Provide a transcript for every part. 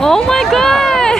oh my god!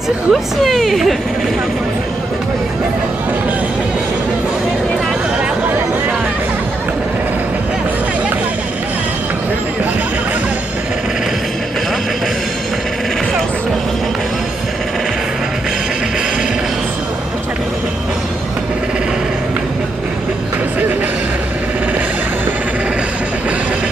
Ze groet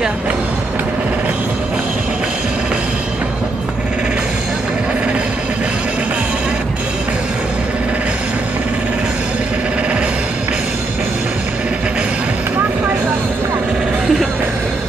Yeah.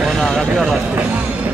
Ona, la più alla stessa.